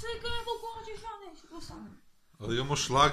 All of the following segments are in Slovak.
koliko neću, to sam. Ali imamo šlag,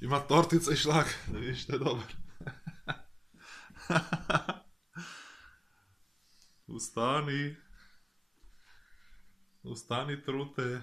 ima tortica i šlag, da vidiš što je dobar. Ustani. Ustani trute.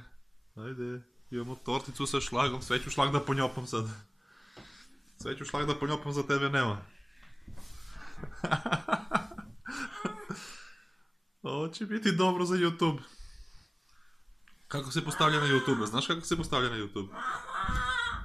Ajde, imamo torticu sa šlagom, sve ću šlag da ponjopam sad. Sve ću šlag da ponjopam, za tebe nema. Ovo će biti dobro za YouTube. Kako se postavlja na YouTube? Znaš kako se postavlja na YouTube?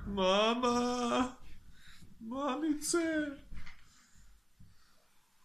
Mama! Mamice!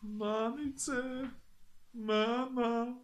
Mamice! Mama!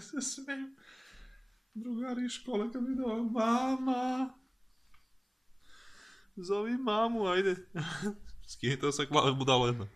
se smijem. Drugari iz škole kad vide ovo, mama! Zovi mamu, ajde. Skini to sa klave budalo jedno.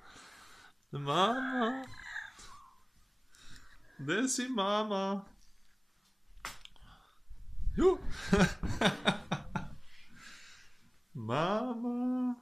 Mama! Gde si mama? Juhu. Mama.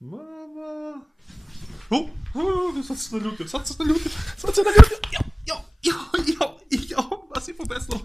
Mama. Oh, oh, das hat es na Luke, das hat es na Luke, das hat es na Luke. Ja, ja, ja, ja, ja, was ich verbessern.